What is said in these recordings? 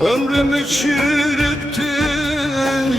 Ömrümü çürüttün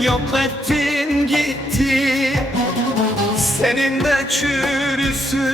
Yok ettin gitti. Senin de çürüsün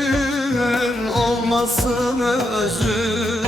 Olmasın özün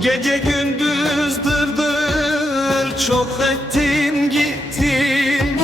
Gece gündüz dırdır Çok ettin gittin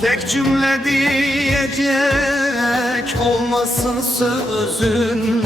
Tek cümle diyecek Olmasın sözün.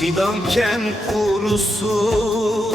Fidanken kurusun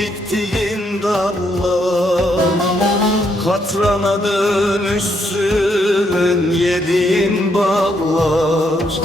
diktiğin dallar Katrana dönüşsün yediğin ballar.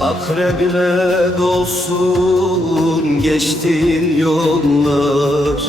Akrebine dolsun geçtiğin yollar.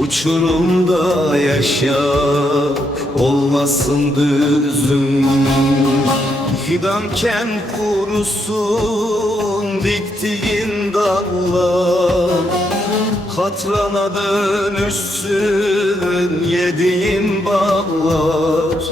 Uçurumda yaşa olmasın düzüm. Fidanken kurusun diktiğin dallar Katrana dönüşsün yediğin ballar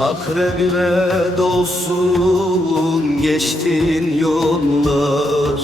Akrebine dolsun geçtiğin yollar.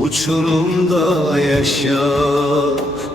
Uçurumda yaşa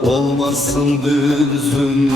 olmasın düzüm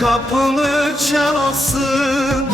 kapını çalsın.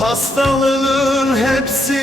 Hastalığın hepsi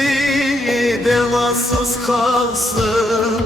devasız kalsın.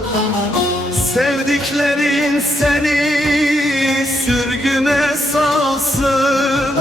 Sevdiklerin seni sürgüne salsın.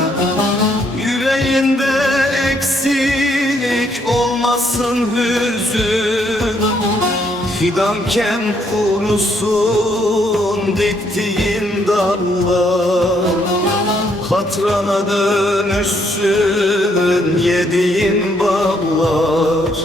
Yüreğinde eksik olmasın hüzün. Fidanken kurusun diktiğin dallar Katrana dönüşsün yediğin ballar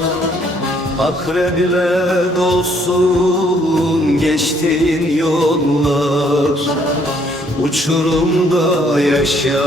Akrebine dolsun geçtiğin yollar. Uçurumda yaşa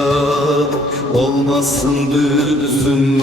olmasın düzüm